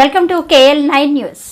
Welcome to KL nine news.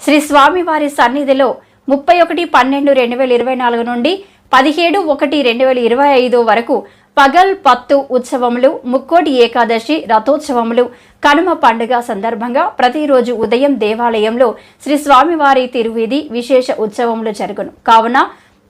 Shri స్వామివారి సన్నిధిలో ముప్పై ఒకటి పన్నెండు రెండు వేల ఇరవై నాలుగు నుండి పదిహేడు ఒకటి రెండు వేల ఇరవై ఐదు వరకు పగల్ పత్తు ఉత్సవములు ముక్కోటి ఏకాదశి రథోత్సవములు కనుమ పండుగ సందర్భంగా ప్రతిరోజు ఉదయం దేవాలయంలో శ్రీ స్వామివారి తిరువీధి విశేష ఉత్సవములు జరుగును. కావున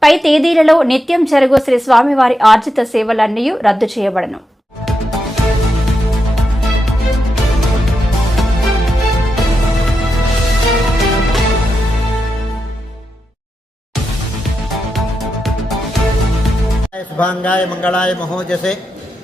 పై తేదీలలో నిత్యం జరుగు శ్రీ స్వామివారి ఆర్జిత సేవలన్నీ రద్దు చేయబడను. శుభాంగాయ మంగళాయ మహోజసే.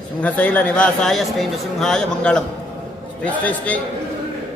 సింహశైల నివాసాయ శ్రీ నృసింహాయ మంగళం. శ్రీ శ్రీ శ్రీ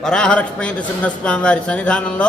వరాహలక్ష్మీ నృసింహస్వామి వారి సన్నిధానంలో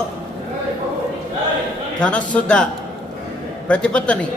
ధనశుద్ధ ప్రతిపత్తని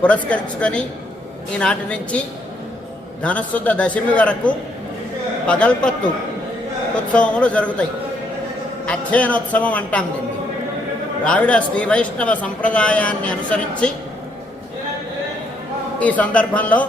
పురస్కరించుకొని ఈనాటి నుంచి ధనశుద్ధ దశమి వరకు పగల్పత్తు ఉత్సవములు జరుగుతాయి. అధ్యయనోత్సవం అంటాం దీన్ని. ద్రావిడ శ్రీ వైష్ణవ సంప్రదాయాన్ని అనుసరించి ఈ సందర్భంలో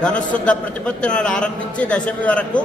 ధనశుద్ధ ప్రతిపత్తి నాడు ఆరంభించి దశమి వరకు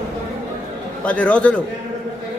పది రోజులు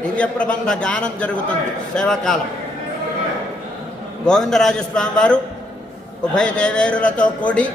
దివ్య ప్రబంధ గానం జరుగుతుంది సేవాకాలం. గోవిందరాజస్వామి వారు ఉభయ దేవేరులతో కూడి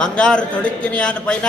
బంగారు తొడిక్కినియాని పైన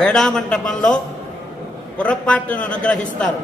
వేడామంటపంలో పురపాటును అనుగ్రహిస్తారు.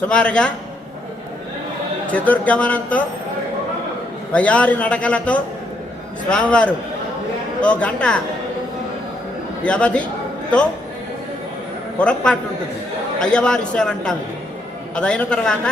సుమారుగా చతుర్గమనంతో వయారి నడకలతో స్వామివారు. ఓ గంట వ్యవధితో పొరపాటు ఉంటుంది. అయ్యవారి సేవ అంటాం ఇది. అదైన తర్వాత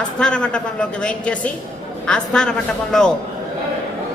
ఆస్థాన మంటపంలోకి వేయించేసి ఆస్థాన మంటపంలో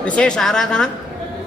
విశేష ఆరాధన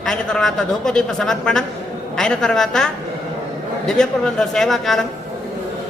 అయిన తర్వాత ధూపదీప సమర్పణం అయిన తర్వాత దివ్య ప్రబంధ సేవాకాలం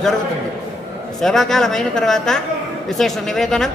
జరుగుతుంది. సేవాకాలం అయిన తర్వాత విశేష నివేదనం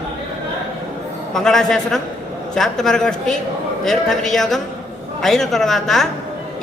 మంగళాశాసనం శాంతమరగోష్ఠి తీర్థ వినియోగం అయిన తర్వాత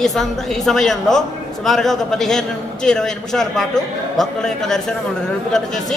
ఈ సంద ఈ సమయంలో సుమారుగా ఒక పదిహేను నుంచి ఇరవై నిమిషాల పాటు భక్తుల యొక్క దర్శనం నిలుపుదల చేసి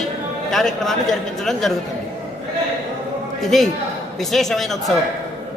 కార్యక్రమాన్ని జరిపించడం జరుగుతుంది. ఇది విశేషమైన ఉత్సవం.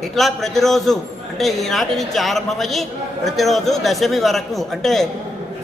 ఇట్లా ప్రతిరోజు అంటే ఈనాటి నుంచి ఆరంభమయ్యి ప్రతిరోజు దశమి వరకు అంటే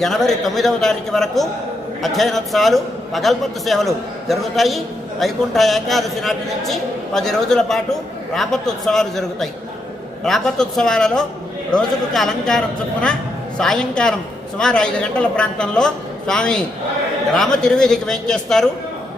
జనవరి తొమ్మిదవ తారీఖు వరకు అధ్యయనోత్సవాలు పగల్పత్తు సేవలు జరుగుతాయి. వైకుంఠ ఏకాదశి నాటి నుంచి పది రోజుల పాటు రాపత్తు ఉత్సవాలు జరుగుతాయి. రాపతోత్సవాలలో ఉత్సవాలలో రోజుకు అలంకారం చొప్పున సాయంకాలం సుమారు ఐదు గంటల ప్రాంతంలో స్వామి గ్రామ తిరువీధికి వేయించేస్తారు.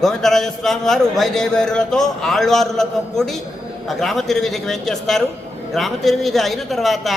గోవిందరాజస్వామి వారు ఉభయదేవేరులతో ఆళ్వారులతో కూడి ఆ గ్రామ తిరువీధికి వేయించేస్తారు. గ్రామ తిరువీధి అయిన తర్వాత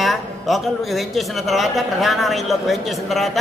లోకల్లోకి వేయించేసిన తర్వాత ప్రధానాలయంలోకి వేయించేసిన తర్వాత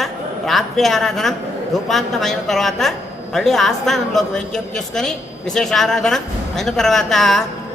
రాత్రి ఆరాధన ధూపాంతం అయిన తర్వాత మళ్ళీ ఆస్థానంలోకి వెంచేపు చేసుకొని విశేష ఆరాధన. అయిన తర్వాత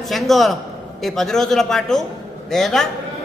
శంగోలం ఈ పది రోజుల పాటు వేద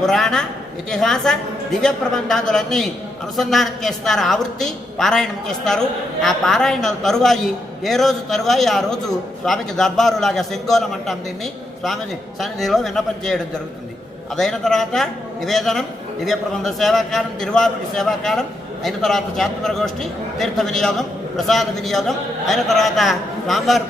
పురాణ ఇతిహాస దివ్య ప్రబంధాదులన్నీ అనుసంధానం చేస్తారు. ఆవృత్తి పారాయణం చేస్తారు. ఆ పారాయణ తరువాయి ఏ రోజు తరువాయి ఆ రోజు స్వామికి దర్బారులాగా శంగోలం అంటాం దీన్ని. స్వామి సన్నిధిలో విన్నపం చేయడం జరుగుతుంది. అదైన తర్వాత నివేదనం దివ్య ప్రబంధ సేవాకాలం తిరువాపుడి సేవాకాలం అయిన తర్వాత చాతుమర గోష్ఠి తీర్థ వినియోగం ప్రసాద వినియోగం అయిన తర్వాత స్వామివారి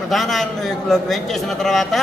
ప్రధానాలయంలోకి వేయించేసిన తర్వాత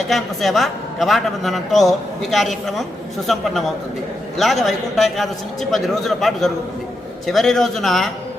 ఏకాంత సేవ కవాట బంధనంతో ఈ కార్యక్రమం సుసంపన్నమవుతుంది. ఇలాగ వైకుంఠ ఏకాదశి నుంచి పది రోజుల పాటు జరుగుతుంది. చివరి రోజున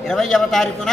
ఇరవైవ తారీఖున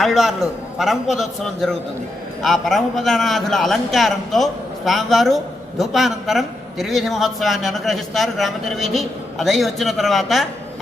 ఆళ్వార్లు పరమపదోత్సవం జరుగుతుంది. ఆ పరమపదనాథుల అలంకారంతో స్వామివారు ధూపానంతరం తిరువీధి మహోత్సవాన్ని అనుగ్రహిస్తారు గ్రామ తిరువీధి. అదై వచ్చిన తర్వాత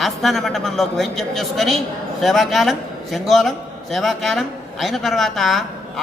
ఆస్థాన మండపంలోకి వెంచెప్ చేసుకొని సేవాకాలం శంగోలం సేవాకాలం అయిన తర్వాత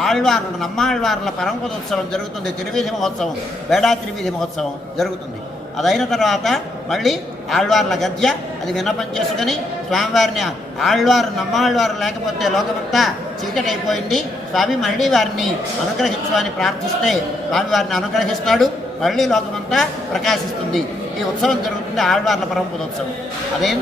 ఆళ్వార్లు నమ్మాళ్వార్ల పరమపదోత్సవం జరుగుతుంది. తిరువీధి మహోత్సవం బేడా త్రివేది మహోత్సవం జరుగుతుంది. అదైన తర్వాత మళ్ళీ ఆళ్వార్ల గద్య అది విన్నపం చేసుకుని స్వామివారిని ఆళ్వారు నమ్మాళ్వారు లేకపోతే లోకమంతా చీకటి అయిపోయింది స్వామి మళ్ళీ వారిని అనుగ్రహించమని ప్రార్థిస్తే స్వామివారిని అనుగ్రహిస్తాడు. మళ్ళీ లోకమంతా ప్రకాశిస్తుంది. ఈ ఉత్సవం జరుగుతుంది ఆళ్వార్ల పరమపదోత్సవం అదైన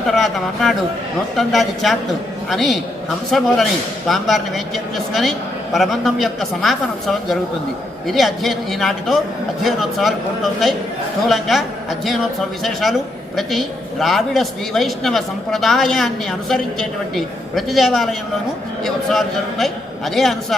తర్వాత మన్నాడు నూతందాది చాత్తు అని హంసమూలని స్వామివారిని వేద్యం చేసుకొని ప్రబంధం యొక్క సమాపన ఉత్సవం జరుగుతుంది. ఇది అధ్యయన ఈనాటితో అధ్యయనోత్సవాలు పూర్తవుతాయి. స్థూలంగా అధ్యయనోత్సవ విశేషాలు ప్రతి ద్రావిడ శ్రీ వైష్ణవ సంప్రదాయాన్ని అనుసరించేటువంటి ప్రతి దేవాలయంలోనూ ఈ ఉత్సవాలు జరుగుతాయి. అదే అనుస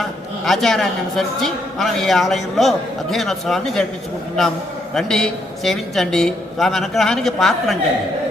ఆచారాన్ని అనుసరించి మనం ఈ ఆలయంలో అధ్యయనోత్సవాన్ని జరిపించుకుంటున్నాము. రండి సేవించండి. స్వామి అనుగ్రహానికి పాత్రం కండి